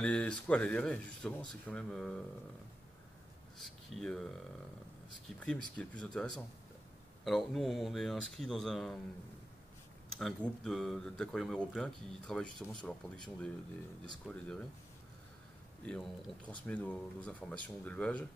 Les squales et les raies, justement, c'est quand même euh, ce, qui, euh, ce qui prime, ce qui est le plus intéressant. Alors, nous, on est inscrit dans un, groupe d'aquariums européens qui travaille justement sur la production des, des, squales et des raies. Et on, transmet nos, informations d'élevage,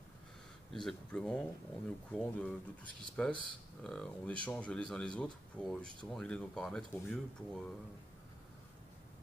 les accouplements, on est au courant de, tout ce qui se passe, euh, on échange les uns les autres pour justement régler nos paramètres au mieux pour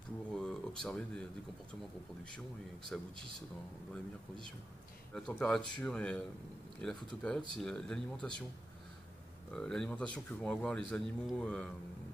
pour euh, observer des, comportements de reproduction et que ça aboutisse dans, les meilleures conditions. La température et, la photopériode, c'est l'alimentation. Euh, l'alimentation que vont avoir les animaux, euh,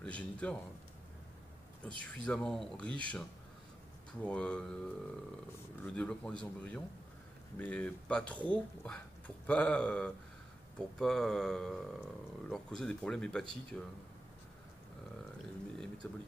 les géniteurs, hein, suffisamment riche pour le développement des embryons, mais pas trop pour pas, pour pas leur causer des problèmes hépatiques et, métaboliques.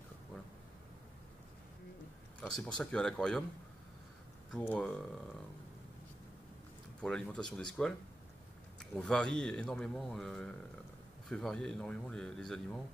Alors c'est pour ça qu'à l'aquarium, pour, euh, pour l'alimentation des squales, on varie énormément, euh, on fait varier énormément les, aliments.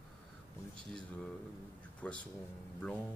On utilise du poisson blanc,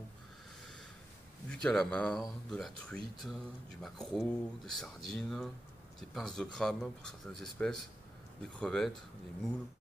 du calamar, de la truite, du maquereau, des sardines, des pinces de crabe pour certaines espèces, des crevettes, des moules.